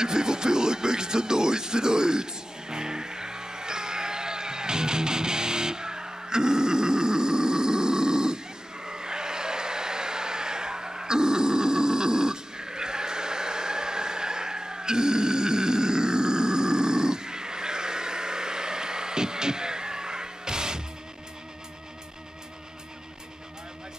You people feel like making some noise tonight?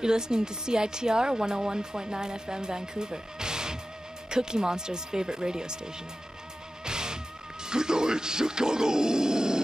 You're listening to CITR 101.9 FM Vancouver, Cookie Monster's favorite radio station. Good night, Chicago!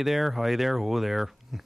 Hey there, hi there, oh there.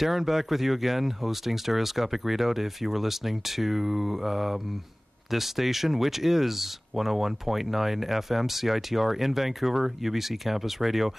Darren back with you again, hosting Stereoscopic Readout. If you were listening to um, this station, which is 101.9 FM CITR in Vancouver, UBC Campus Radio.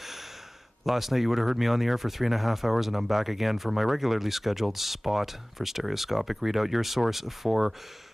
Last night you would have heard me on the air for three and a half hours, and I'm back again for my regularly scheduled spot for Stereoscopic Readout, your source for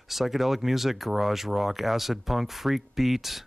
psychedelic music, garage rock, acid punk, freak beat,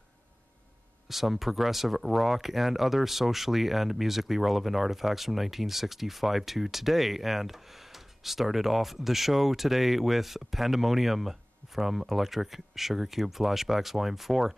some progressive rock, and other socially and musically relevant artifacts from 1965 to today. And started off the show today with Pandemonium from Electric Sugar Cube Flashbacks Volume 4.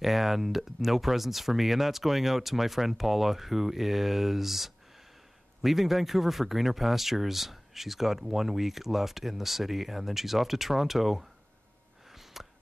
And no presents for me. And that's going out to my friend Paula, who is leaving Vancouver for greener pastures. She's got one week left in the city, and then she's off to Toronto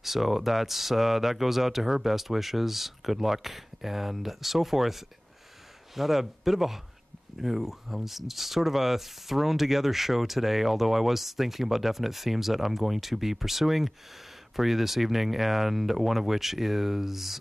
so that's uh, that goes out to her. Best wishes, good luck, and so forth. Got a bit of a Ooh, sort of a thrown together show today, although I was thinking about definite themes that I'm going to be pursuing for you this evening, and one of which is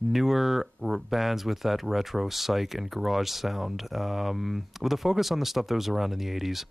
newer bands with that retro psych and garage sound, um, with a focus on the stuff that was around in the 80s.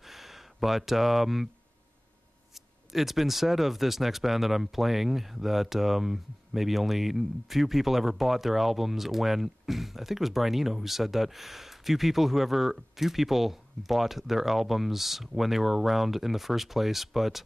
But um, it's been said of this next band that I'm playing that um, maybe only few people ever bought their albums when I think it was Brian Eno who said that few people who ever few people bought their albums when they were around in the first place, but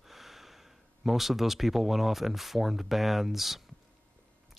most of those people went off and formed bands.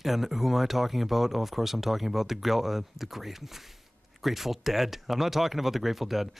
And who am I talking about? Oh, of course, I'm talking about the uh, the great Grateful Dead. I'm not talking about the Grateful Dead.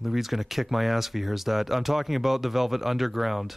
Louis going to kick my ass if he hears that. I'm talking about the Velvet Underground.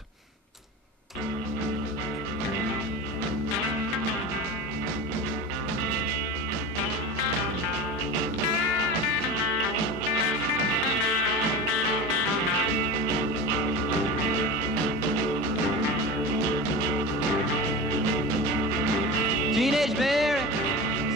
Teenage Mary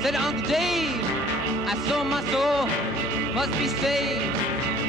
said Uncle Dave, I sold my soul, must be saved.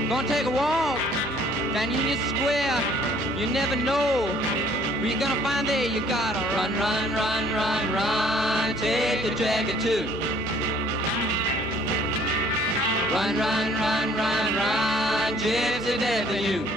Gonna take a walk down Union Square. You never know where you're gonna find there. You gotta run, run, run, run, run. Take a jacket too. Run, run, run, run, run. Gypsy death in you.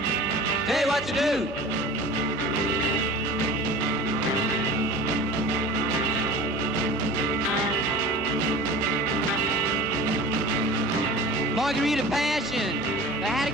Tell you what to do. Margarita Passion.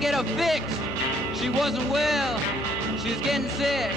Get her fixed. She wasn't well. She was getting sick.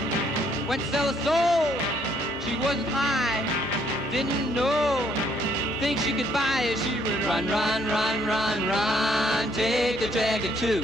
Went to sell her soul. She wasn't high. Didn't know. Think she could buy it. She would run, run, run, run, run. Take the jacket too.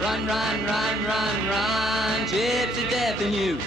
Run, run, run, run, run. Gypsy death in you.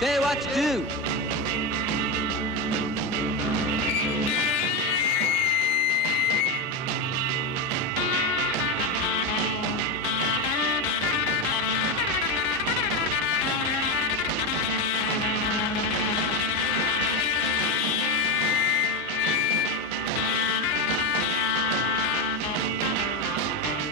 Tell you what to do.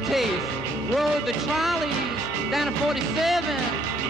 Town. Rode the trolleys down to 47.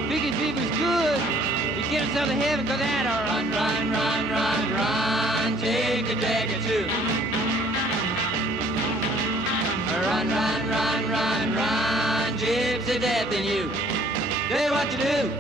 Figured if was good, he'd get himself to heaven, cause that a run, run, run, run, run, take a dagger too. Run, run, run, run, run, gypsy death in you. Tell you what to do.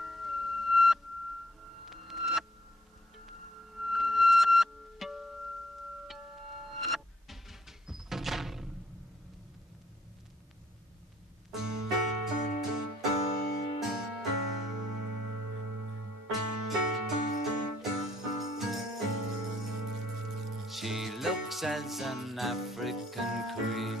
She looks as an African queen.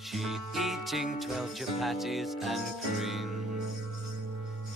She eating twelve chapatis and cream.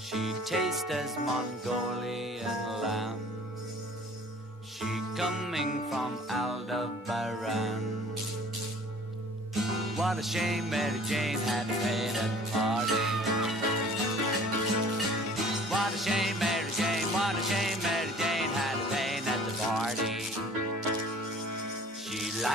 She tastes as Mongolian lamb. She coming from Aldebaran. What a shame Mary Jane had to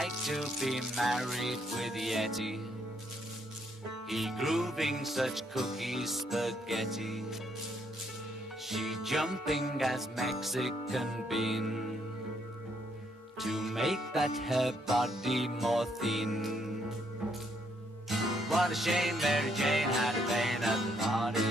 She liked to be married with Yeti. He grooving such cookie spaghetti. She jumping as Mexican bean to make that her body more thin. What a shame Mary Jane had a pain at the party.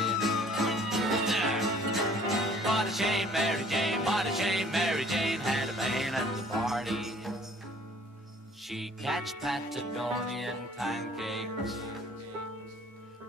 What a shame Mary Jane, what a shame Mary Jane had a pain at the party. She catch Patagonian pancakes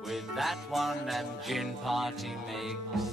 with that one them gin party makes.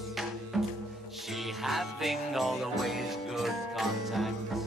She having all the ways good contacts.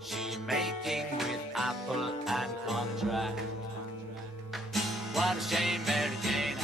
She making with Apple and contract. What a shame Mary Jane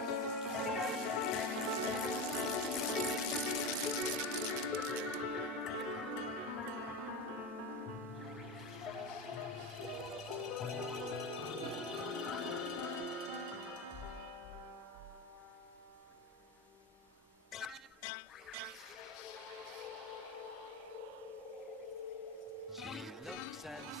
looks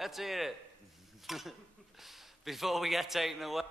Let's hear it. Before we get taken away.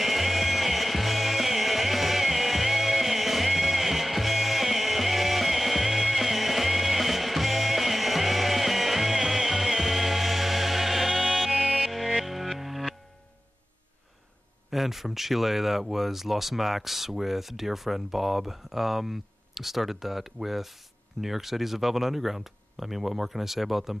From Chile, that was Los Mac's with Dear Friend Bob. Um, started that with New York City's A Velvet Underground. I mean, what more can I say about them?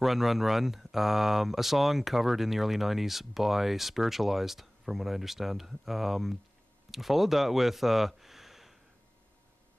Run, Run, Run. Um, a song covered in the early 90s by Spiritualized, from what I understand. Um, followed that with, uh,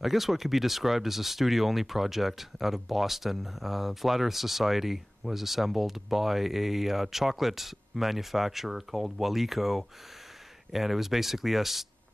I guess, what could be described as a studio only project out of Boston. Uh, Flat Earth Society was assembled by a uh, chocolate manufacturer called Waleco, and it was basically a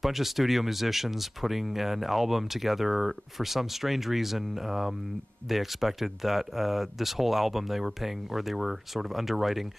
bunch of studio musicians putting an album together. For some strange reason, um, they expected that uh, this whole album they were paying or they were sort of underwriting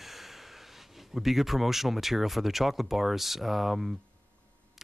would be good promotional material for their chocolate bars. Um,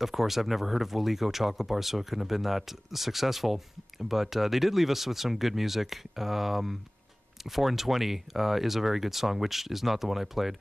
of course, I've never heard of Waleco chocolate bars, so it couldn't have been that successful. But uh, they did leave us with some good music. Um, Four and Twenty uh, is a very good song, which is not the one I played.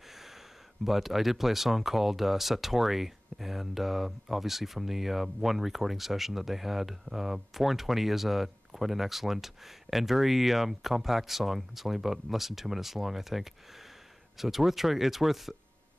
But I did play a song called uh, Satori, and uh, obviously from the uh, one recording session that they had. Uh, Four and Twenty is a quite an excellent and very um, compact song. It's only about less than two minutes long, I think. So it's worth tra- it's worth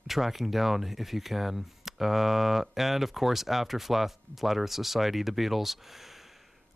tracking down if you can. Uh, and of course, after Flat, Flat Earth Society, the Beatles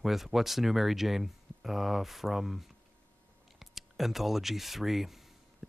with "What's the New Mary Jane" from Anthology 3.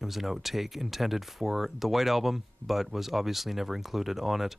It was an outtake intended for the White Album, but was obviously never included on it.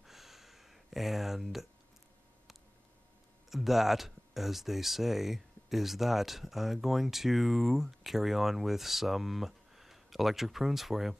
And that, as they say, is that. Uh, going to carry on with some electric prunes for you.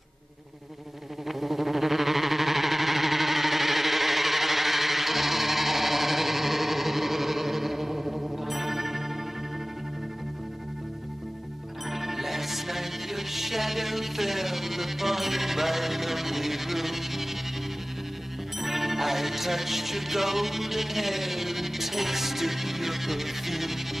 Golden hair and tasted your perfume.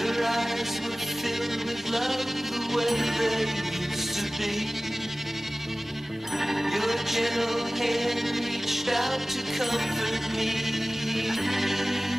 Your eyes were filled with love the way they used to be. Your gentle hand reached out to comfort me.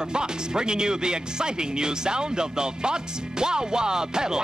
For Vox, bringing you the exciting new sound of the Vox Wah Wah pedal.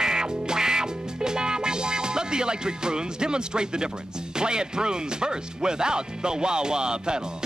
Let the electric prunes demonstrate the difference. Play it prunes first without the Wah Wah pedal.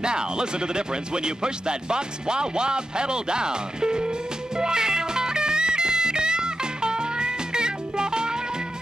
Now, listen to the difference when you push that Vox Wah Wah pedal down.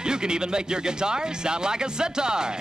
You can even make your guitar sound like a sitar.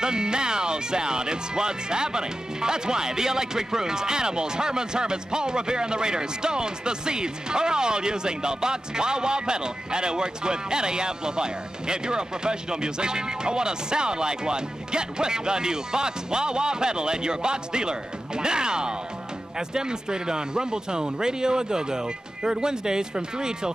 The now sound. It's what's happening. That's why the Electric Prunes, Animals, Herman's Hermits, Paul Revere and the Raiders, Stones, the Seeds are all using the Vox Wah Wah pedal, and it works with any amplifier. If you're a professional musician or want to sound like one, get with the new Vox Wah Wah pedal at your Vox dealer now. As demonstrated on Rumbletone Radio A Go Go, heard Wednesdays from 3 till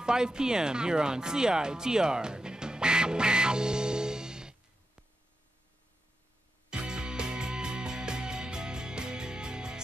5 p.m. here on CITR.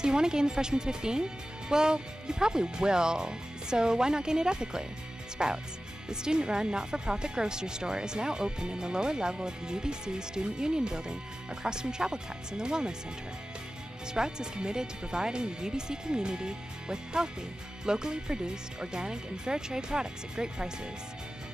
So you want to gain the freshman 15? Well, you probably will. So why not gain it ethically? Sprouts, the student-run not-for-profit grocery store, is now open in the lower level of the UBC Student Union Building across from Travel Cuts in the Wellness Center. Sprouts is committed to providing the UBC community with healthy, locally produced, organic, and fair trade products at great prices.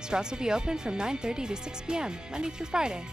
Sprouts will be open from 9:30 to 6 p.m. Monday through Friday.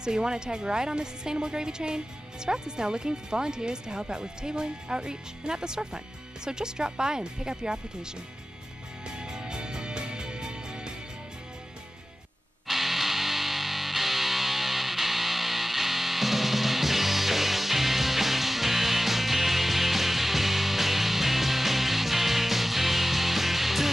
So you want to tag ride on the sustainable gravy train? Sprouts is now looking for volunteers to help out with tabling, outreach, and at the storefront. So just drop by and pick up your application.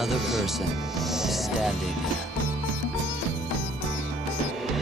Another person standing there.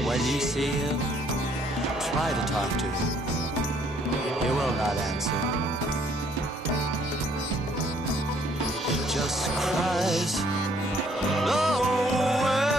When you see him, try to talk to him. He will not answer. He just cries nowhere.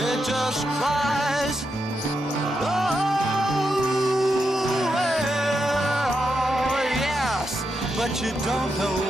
It just cries nowhere. Oh, yes, but you don't know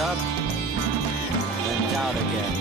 up, then down again.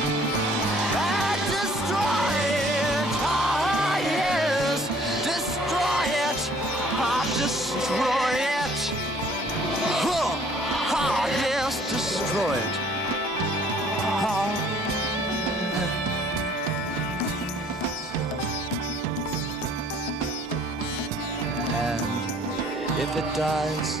Dies,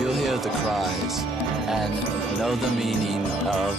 you'll hear the cries and know the meaning of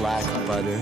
black butter.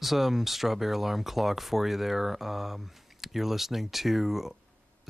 Some strawberry alarm clock for you there. Um, you're listening to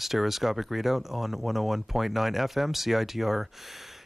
Stereoscopic Readout on 101.9 FM, CITR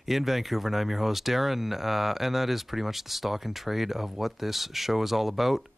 in Vancouver, and I'm your host, Darren. Uh, and that is pretty much the stock and trade of what this show is all about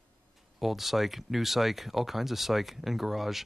old psych, new psych, all kinds of psych, and garage,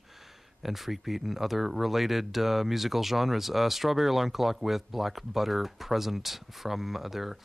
and freak beat, and other related uh, musical genres. Uh, Strawberry Alarm Clock with Black Butter Present from their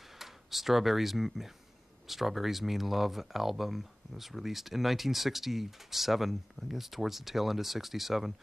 Strawberries. Strawberries Mean Love album. It was released in 1967, I guess towards the tail end of 67.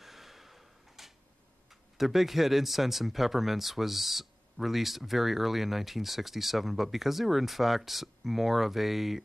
Their big hit, Incense and Peppermints, was released very early in 1967, but because they were in fact more of a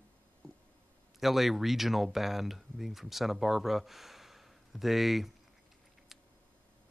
LA regional band, being from Santa Barbara, they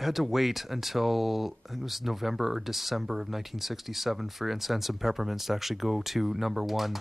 had to wait until it was November or December of 1967 for Incense and Peppermints to actually go to number one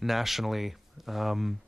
nationally. Um,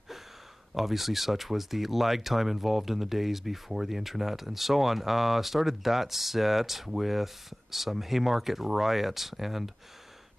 obviously, such was the lag time involved in the days before the internet and so on. Uh, started that set with some Haymarket Riot and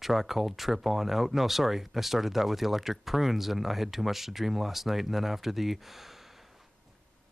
track called Trip On Out. No, sorry, I started that with the Electric Prunes, and I had too much to dream last night. And then after the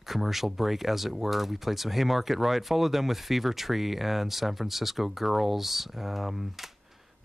commercial break, as it were, we played some Haymarket Riot, followed them with Fever Tree and San Francisco Girls, um,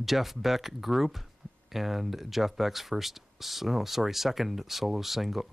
Jeff Beck Group, and Jeff Beck's first, no, sorry, second solo single.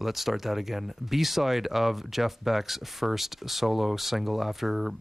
Let's start that again. B side of Jeff Beck's first solo single after,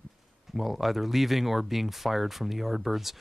well, either leaving or being fired from the Yardbirds.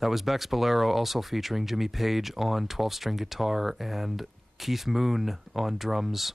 That was Beck's Bolero, also featuring Jimmy Page on 12 string guitar and Keith Moon on drums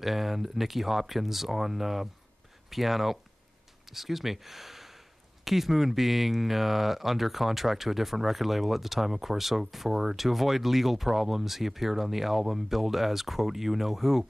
and Nicky Hopkins on uh, piano. Excuse me. Keith Moon being uh, under contract to a different record label at the time, of course. So, for to avoid legal problems, he appeared on the album billed as "quote You Know Who."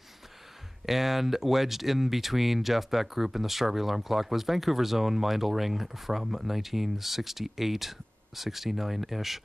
And wedged in between Jeff Beck Group and the Strawberry Alarm Clock was Vancouver's own My Indole Ring from 1968, 69 ish,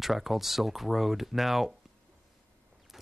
track called Silk Road. Now,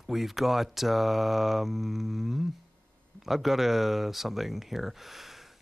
we've got um, I've got a something here.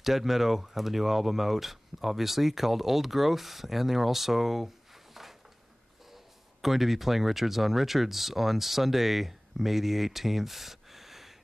Dead Meadow have a new album out, obviously called Old Growth, and they're also going to be playing Richards on Richards on Sunday, May the 18th.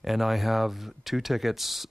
And I have two tickets,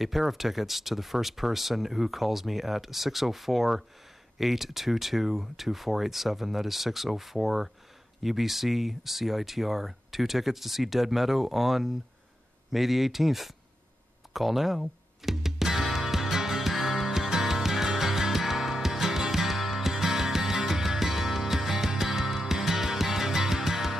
a pair of tickets to the first person who calls me at 604 822 2487. That is 604 UBC CITR. Two tickets to see Dead Meadow on May the 18th. Call now.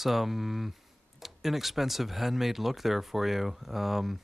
Some inexpensive handmade look there for you. Um,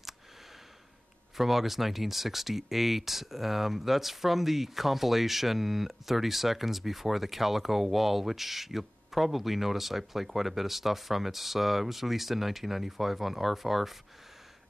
from August 1968. Um, that's from the compilation 30 Seconds Before the Calico Wall, which you'll probably notice I play quite a bit of stuff from. It's uh, It was released in 1995 on ARF ARF.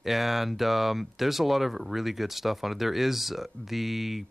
And um, there's a lot of really good stuff on it. There is uh, the,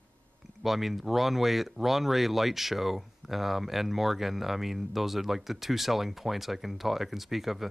well, I mean, Ron, Way, Ron Ray Light Show um, and Morgan. I mean, those are like the two selling points I can talk, I can speak of. Uh,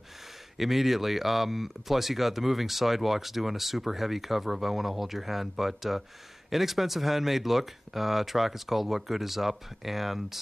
immediately. Um, plus, you got the Moving Sidewalks doing a super heavy cover of "I Want to Hold Your Hand," but uh, inexpensive handmade look. Uh, track is called "What Good Is Up," and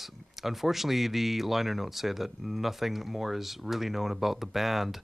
unfortunately, the liner notes say that nothing more is really known about the band.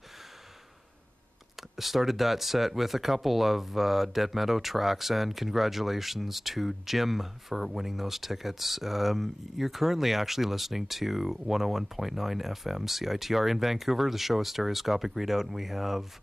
Started that set with a couple of uh, Dead Meadow tracks, and congratulations to Jim for winning those tickets. Um, you're currently actually listening to 101.9 FM CITR in Vancouver. The show is Stereoscopic Readout, and we have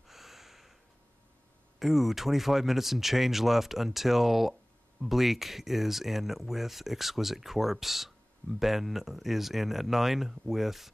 ooh 25 minutes and change left until Bleak is in with Exquisite Corpse. Ben is in at nine with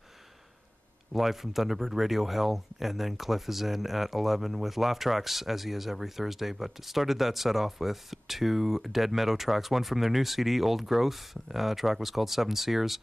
live from Thunderbird Radio Hell, and then Cliff is in at 11 with Laugh Tracks, as he is every Thursday. But started that set off with two Dead Meadow tracks, one from their new CD, Old Growth. Uh, track was called Seven Seers,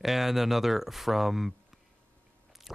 and another from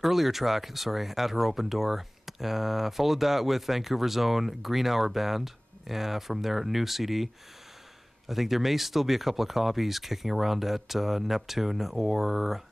earlier track, sorry, At Her Open Door. Uh, followed that with Vancouver's own Green Hour Band uh, from their new CD. I think there may still be a couple of copies kicking around at uh, Neptoon or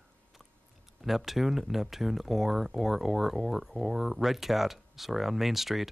Neptoon, Neptoon, or or or or or Red Cat. Sorry, on Main Street.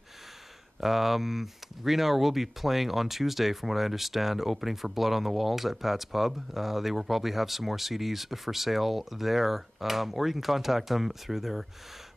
Um, Green Hour will be playing on Tuesday, from what I understand, opening for Blood on the Walls at Pat's Pub. Uh, they will probably have some more CDs for sale there, um, or you can contact them through their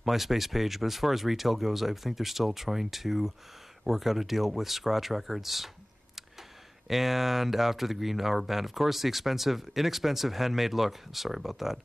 MySpace page. But as far as retail goes, I think they're still trying to work out a deal with Scratch Records. And after the Green Hour Band, of course, the expensive, inexpensive handmade look. Sorry about that.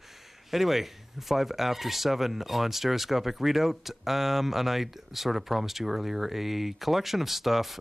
Anyway, five after seven on Stereoscopic Readout. Um, and I sort of promised you earlier a collection of stuff.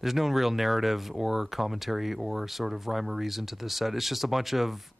There's no real narrative or commentary or sort of rhyme or reason to this set. It's just a bunch of,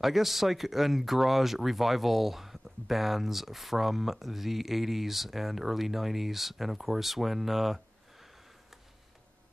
I guess, like and garage revival bands from the 80s and early 90s. And of course, when uh,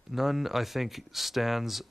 none, I think, stands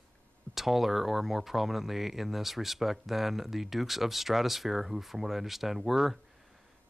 taller or more prominently in this respect than the Dukes of Stratosphear, who, from what I understand, were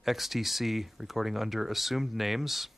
XTC recording under assumed names.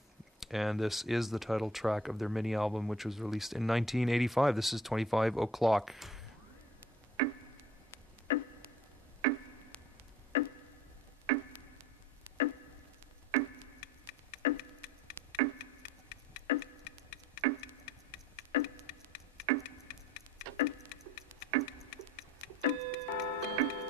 And this is the title track of their mini album, which was released in 1985. This is 25 O'Clock.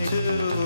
Me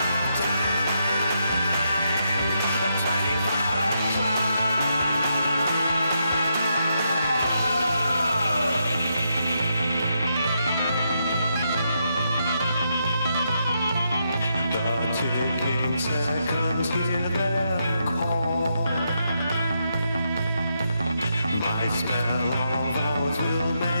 My spell of ours will make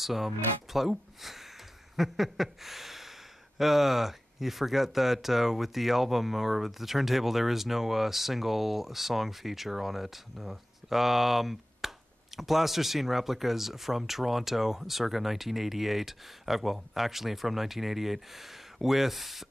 some. Pl- uh, you forget that uh, with the album or with the turntable, there is no uh, single song feature on it. No. Um, Plasticine replicas from Toronto, circa 1988. Uh, well, actually, from 1988, with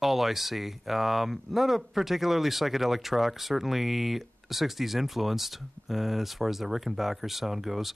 All I See. Um, not a particularly psychedelic track, certainly 60s influenced uh, as far as the Rickenbacker sound goes,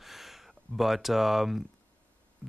but um,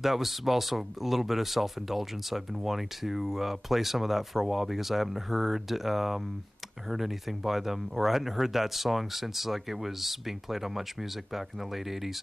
that was also a little bit of self indulgence. I've been wanting to uh, play some of that for a while because I haven't heard um, heard anything by them, or I hadn't heard that song since like it was being played on MuchMusic back in the late '80s.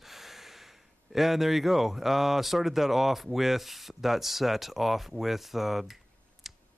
And there you go. Uh, started that off with that set off with uh,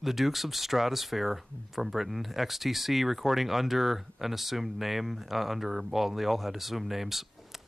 the Dukes of Stratosphear from Britain, XTC recording under an assumed name. Uh, under well, they all had assumed names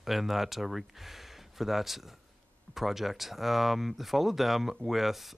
in that uh, re- for that project. Um, followed them with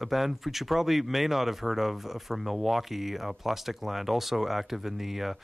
a band which you probably may not have heard of uh, from Milwaukee, uh, Plasticland, also active in the uh,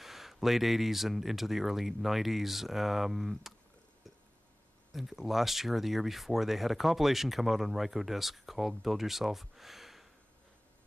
late 80s and into the early 90s. Um, I think last year or the year before, they had a compilation come out on Rykodisc called Build Yourself.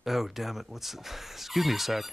Oh, damn it. What's. Excuse me a sec.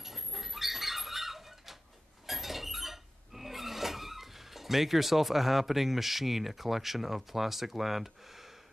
Make Yourself a Happening Machine, a collection of Plasticland.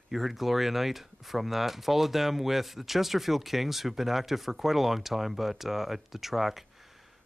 You heard Gloria Knight from that. Followed them with the Chesterfield Kings, who've been active for quite a long time, but uh, the track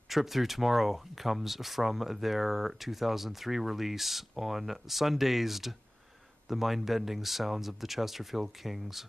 Trip Through Tomorrow comes from their 2003 release on Sundazed, The Mind Bending Sounds of the Chesterfield Kings.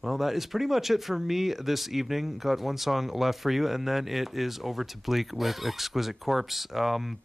Well, that is pretty much it for me this evening. Got one song left for you, and then it is over to Bleak with Exquisite Corpse. Um,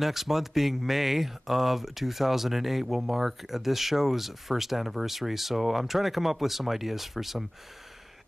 next month being May of 2008 will mark uh, this show's first anniversary. So I'm trying to come up with some ideas for some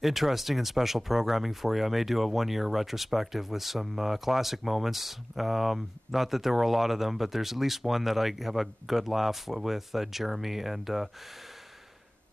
interesting and special programming for you. I may do a one year retrospective with some uh, classic moments. Um, not that there were a lot of them, but there's at least one that I have a good laugh with uh, Jeremy and. Uh,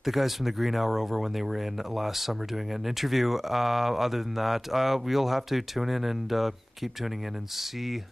the guys from the Green Hour over when they were in last summer doing an interview. Uh, other than that, uh, we'll have to tune in and uh, keep tuning in and see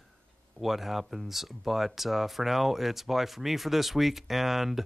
what happens. But uh, for now, it's bye for me for this week. And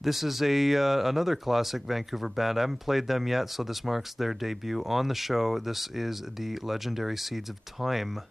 this is a uh, another classic Vancouver band. I haven't played them yet, so this marks their debut on the show. This is the legendary Seeds of Time.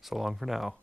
So long for now.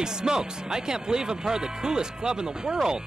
Holy smokes, I can't believe I'm part of the coolest club in the world.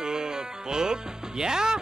Uh, Bob? Yeah?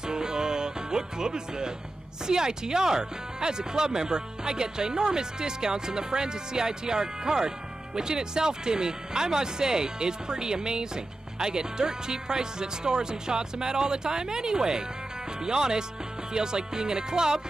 So, uh, what club is that? CITR. As a club member, I get ginormous discounts on the Friends of CITR card, which in itself, Timmy, I must say, is pretty amazing. I get dirt cheap prices at stores and shops I'm at all the time anyway. To be honest, it feels like being in a club